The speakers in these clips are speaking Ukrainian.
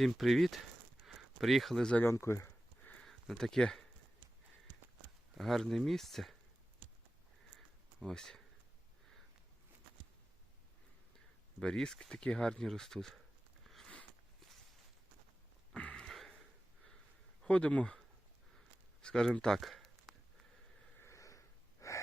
Всім привіт! Приїхали з Альонкою на таке гарне місце. Ось. Берізки такі гарні ростуть. Ходимо, скажімо так.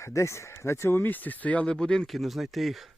Десь на цьому місці стояли будинки, але знайти їх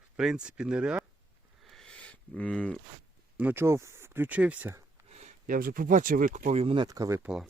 в принципі нереально. Ну чого включився? Я вже побачив, викупав і монетка випала.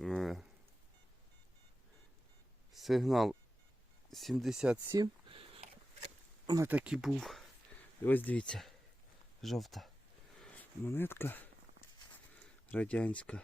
Е, Сигнал 77. Вона такий був. І ось дивіться. Жовта монетка радянська.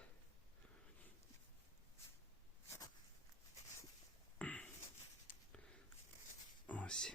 Ось.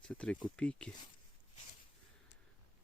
Це 3 копійки.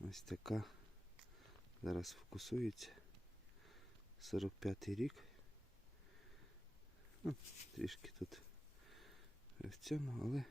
Ось така. Зараз фокусується. 45 й рік. Ну, трішки тут в цьому, але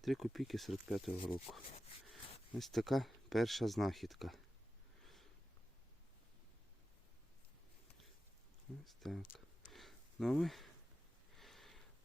3 копійки 45-го року. Ось така перша знахідка. Ось так. Ну а ми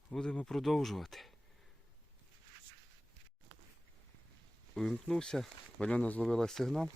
будемо продовжувати. Увімкнувся, Вальона зловила сигнал.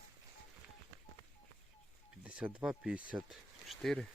52, 54.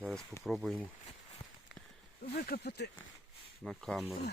Зараз спробуємо Викопати. на камеру.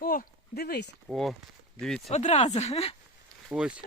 О, дивись, О, дивіться, одразу. ось.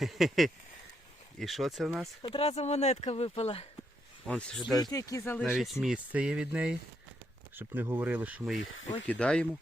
І що це в нас? Одразу монетка випала. Он Слід, навіть, який навіть місце є від неї, щоб не говорили, що ми їх Ой. підкидаємо.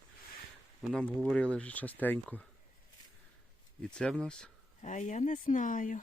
Бо нам говорили вже частенько. І це в нас А я не знаю.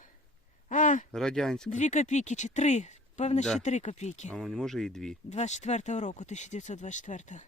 А, радянська. дві копійки чи три. Певно, Да. ще три копійки. А може і дві. 24-го року, 1924.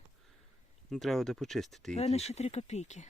Ну треба буде почистити їх. Певно, ще три копійки.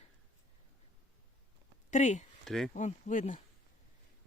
Три. Три. Вон, видно.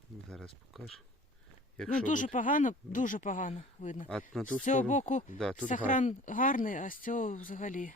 Ну, Зараз покажу. ну дуже буде. погано, дуже погано видно. А на ту З цього сторону? боку да, тут гарно. сохран гарний, а з цього взагалі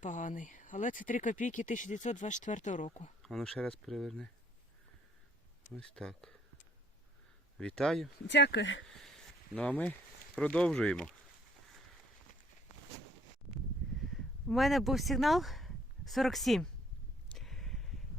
поганий. Але це три копійки 1924 року. А ну ще раз переверни. Ось так. Вітаю. Дякую. Ну а ми продовжуємо. У мене був сигнал 47.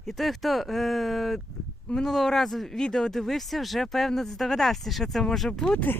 І той, хто е, минулого разу відео дивився, вже певно здогадався, що це може бути.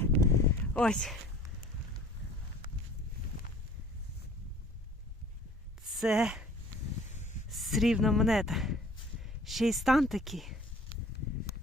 Ось. Це срібна монета. Ще й стан такий.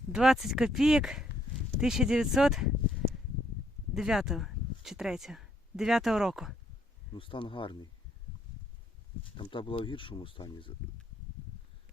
20 копійок 1909 чи 3 9 року. Ну стан гарний. Там та була в гіршому стані.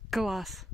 Клас.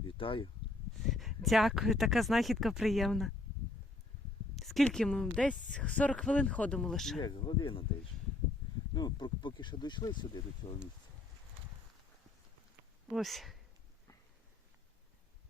Вітаю. Дякую, така знахідка приємна. Скільки ми? Десь 40 хвилин ходимо лише. Як година десь. Ну, поки що дійшли сюди до цього місця. Ось.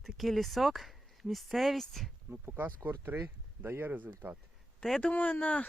Такий лісок, місцевість. Ну, поки скор 3 дає результат. Та я думаю, на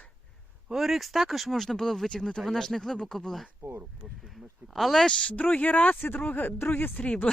Орикс також можна було б витягнути, вона ж не глибоко була. Не спору, просто ми тільки- Але ж другий раз і друге, друге срібло.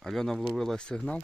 Альона вловила сигнал,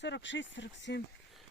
46, 47,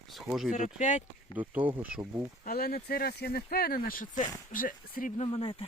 схожий до, 45. до того, що був. Але на цей раз я не впевнена, що це вже срібна монета.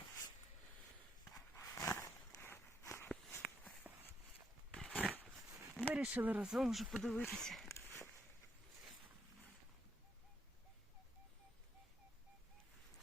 Вирішили разом вже подивитися.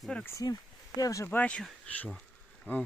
Сорок сім. Я вже бачу. Що? А.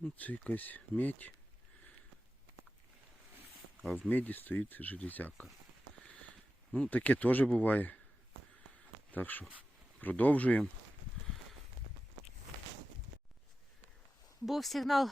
Ну, це якась медь. А в меді стоїть железяка. Ну, таке теж буває. Так що продовжуємо. Був сигнал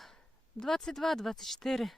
22-24.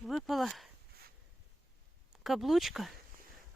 Випала каблучка,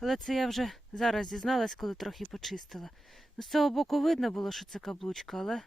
але це я вже зараз дізналась, коли трохи почистила. Ну, з цього боку видно було, що це каблучка, але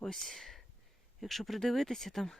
ось, якщо придивитися, там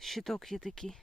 щиток є такий.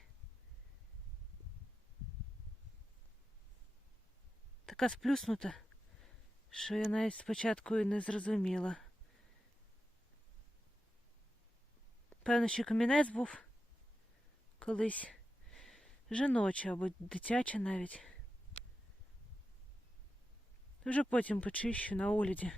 така сплюснута, що я навіть спочатку і не зрозуміла. Певно, що камінець був колись жіноча або дитяча навіть. Вже потім почищу на огляді.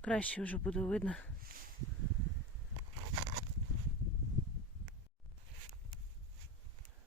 Краще вже буде видно.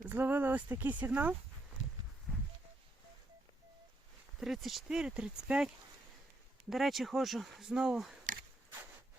Зловила ось такий сигнал. 34, 35. До речі, ходжу знову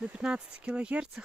на 15 кГц.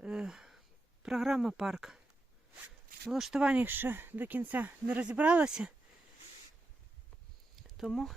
Е, програма парк. Налаштування ще до кінця не розібралася, тому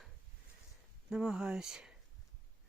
намагаюсь.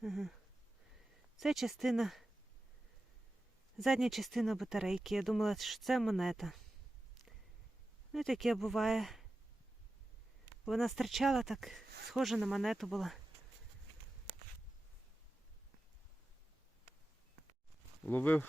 Ага. Це частина, задня частина батарейки. Я думала, що це монета. Ну і таке буває. Вона стирчала так, схожа на монету була. Ловив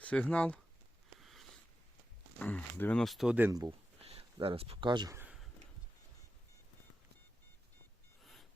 сигнал. 91 був. Зараз покажу.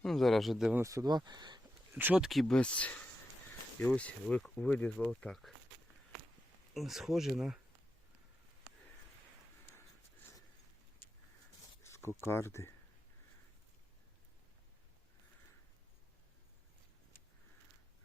Ну, зараз вже 92. Чоткий без. І ось ви- вилізло отак. Схоже на скокарди.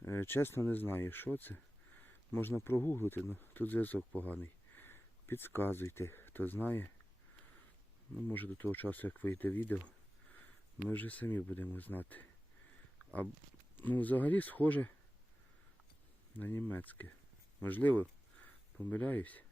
Е, Чесно не знаю, що це. Можна прогуглити, але тут зв'язок поганий. Підсказуйте, хто знає. Ну, може до того часу, як вийде відео, ми вже самі будемо знати. А ну, взагалі схоже на німецьке. Можливо, помиляюсь.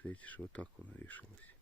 Здається, що отак воно рішилось.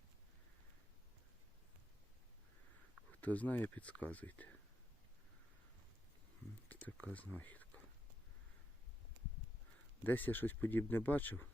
Хто знає, підсказуйте. Така знахідка. Десь я щось подібне бачив,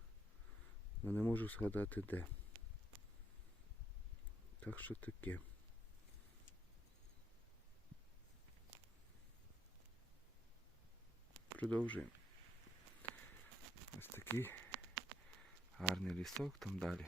але не можу згадати де. Так що таке. Продовжуємо. Ось такий гарний лісок там далі.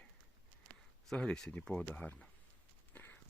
Взагалі сьогодні погода гарна.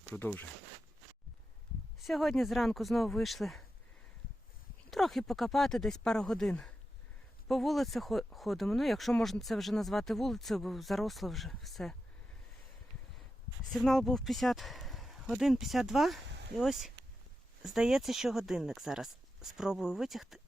Продовжуємо. Сьогодні зранку знову вийшли трохи покопати десь пару годин. По вулиці ходимо. Ну, якщо можна це вже назвати вулицею, бо заросло вже все. Сигнал був 51-52. І ось здається, що годинник зараз. Спробую витягти.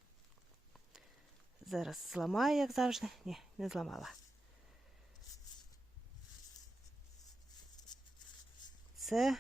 Зараз зламаю, як завжди. Ні, не зламала. Це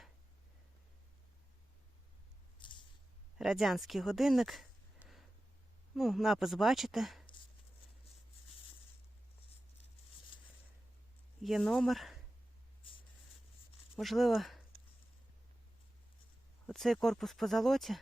радянський годинник. Ну, напис бачите. Є номер. Можливо, оцей корпус по золоті.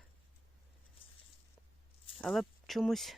Але чомусь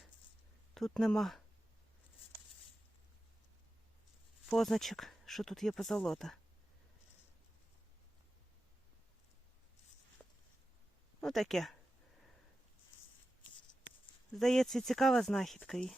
тут нема позначок, що тут є позолота. Ну таке. Здається, цікава знахідка. І...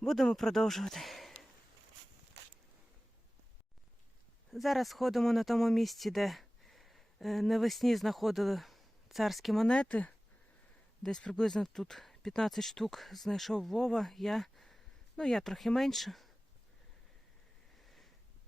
Будемо продовжувати. Зараз ходимо на тому місці, де е, навесні знаходили царські монети. Десь приблизно тут 15 штук знайшов Вова. Я, ну я трохи менше.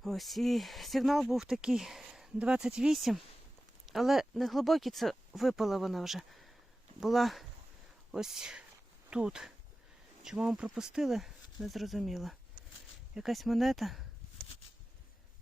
Ось і сигнал був такий 28, але не глибокий, це випала вона вже. Була ось тут. Чому ми пропустили, не зрозуміло. Якась монета,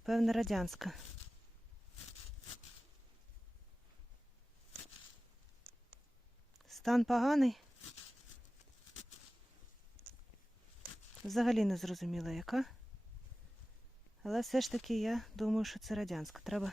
певна радянська. Стан поганий. Взагалі не зрозуміла яка. Але все ж таки я думаю, що це радянська. Треба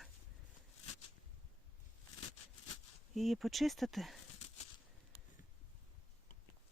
її почистити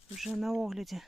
вже на огляді.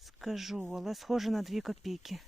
Скажу, але схоже на 2 копійки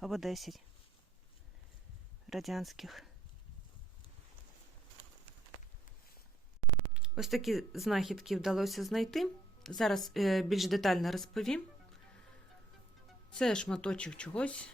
або 10 радянських. Ось такі знахідки вдалося знайти. Зараз е, більш детально розповім. Це шматочок чогось.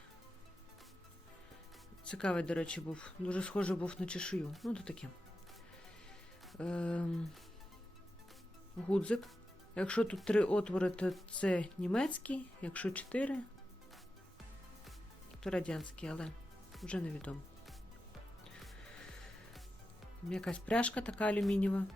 Цікавий, до речі, був. Дуже схожий був на чешую. Ну, то таке. Ем, гудзик. Якщо тут три отвори, то це німецький, якщо чотири, то радянський, але вже невідомо. Якась пряжка така алюмінієва.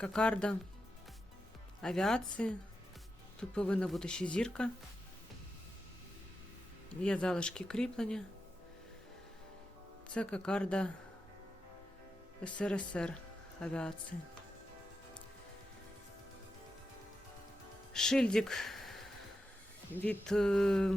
Кокарда авіації. Тут повинна бути ще зірка. Є залишки кріплення. Це кокарда СРСР авіації. Шильдик від е,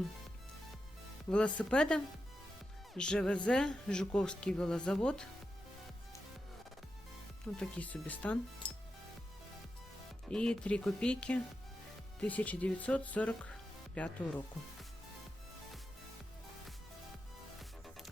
велосипеда ЖВЗ Жуковський велозавод. Ось такий собі стан. І 3 копійки 1945 року.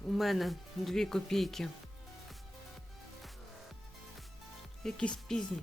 У мене 2 копійки. Якісь пізні.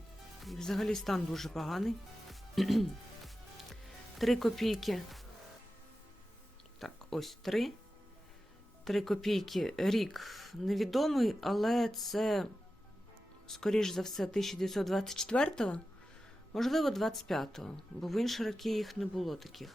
І взагалі стан дуже поганий. 3 копійки. Так, ось 3. 3 копійки рік невідомий, але це, скоріш за все, 1924-го, можливо, 25-го, бо в інші роки їх не було таких.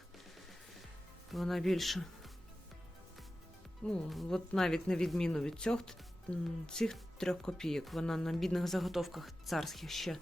Вона більше. Ну, от навіть на відміну від цих, цих трьох копійок. Вона на бідних заготовках царських ще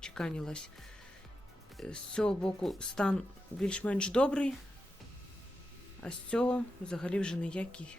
чеканілась. Е, З цього боку стан більш-менш добрий, а з цього взагалі вже ніякий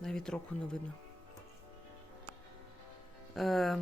навіть року не видно. Е,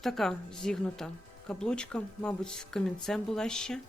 така зігнута каблучка, мабуть, з камінцем була ще.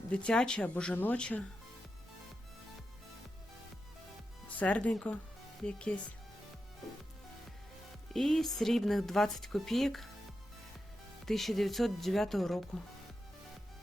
Дитяча або жіноча. Серденько якесь. І срібних 20 копійок 1909 року.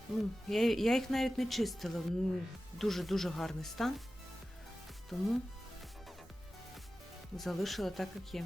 Ну, я, я їх навіть не чистила. Дуже-дуже гарний стан. Тому залишила так, як є.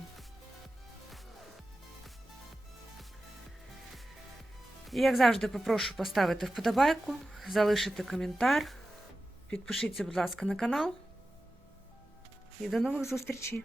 І як завжди, попрошу поставити вподобайку, залишити коментар. Підпишіться, будь ласка, на канал. І до нових зустрічей!